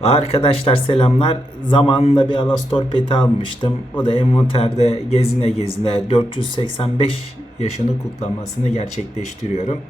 Arkadaşlar selamlar. Zamanında bir Alastor peti almıştım. O da envanterde gezine gezine 485 yaşını kutlamasını gerçekleştiriyorum.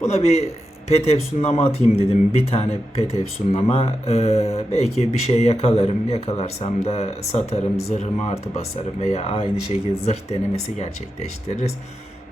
Buna bir pet efsunlama atayım dedim. Bir tane pet efsunlama. Ee, belki bir şey yakalarım. Yakalarsam da satarım. Zırhımı artı basarım. Veya aynı şekilde zırh denemesi gerçekleştiririz.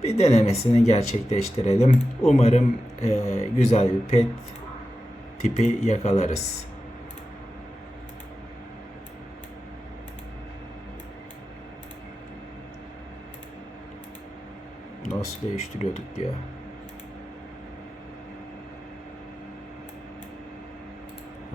Bir denemesini gerçekleştirelim. Umarım e, güzel bir pet tipi yakalarız. Nasıl değiştiriyorduk ya?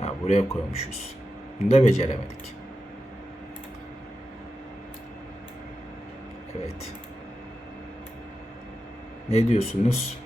Ha buraya koymuşuz. Bunu da beceremedik. Evet. Ne diyorsunuz?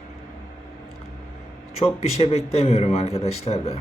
Çok bir şey beklemiyorum arkadaşlar da.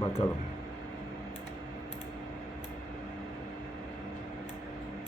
Bakalım.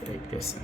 Beklesin.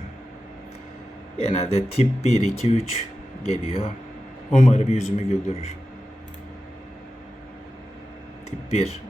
Genelde tip 1, 2, 3 geliyor. Umarım yüzümü güldürür. Tip 1.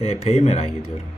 HP'yi merak ediyorum.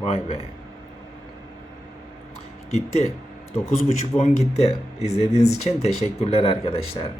Vay be. Gitti. 9.5 won gitti. İzlediğiniz için teşekkürler arkadaşlar.